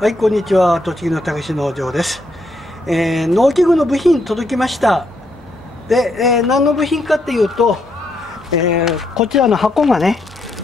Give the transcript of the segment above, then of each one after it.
はい、こんにちは。栃木のたけし農場です。えー農機具の部品届きました。で、えー何の部品かっていうと、えーこちらの箱がね、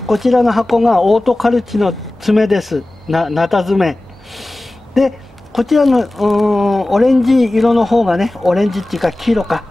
こちらの箱がオートカルチの爪です。な、ナタ爪。で、こちらのオレンジ色の方がね、オレンジっていうか黄色か、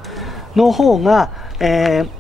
の方が、えー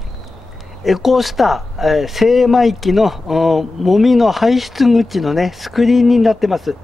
エコースター、え精米機のもみの排出口のね、スクリーンになってます。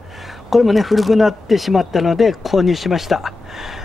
これもね、古くなってしまったので購入しました。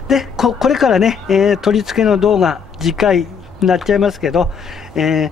で、これからね、えー取り付けの動画、次回になっちゃいますけど、えー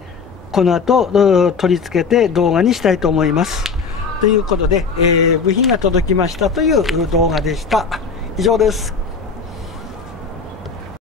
この後、取り付けて動画にしたいと思います。ということで、えー部品が届きましたという動画でした。以上です。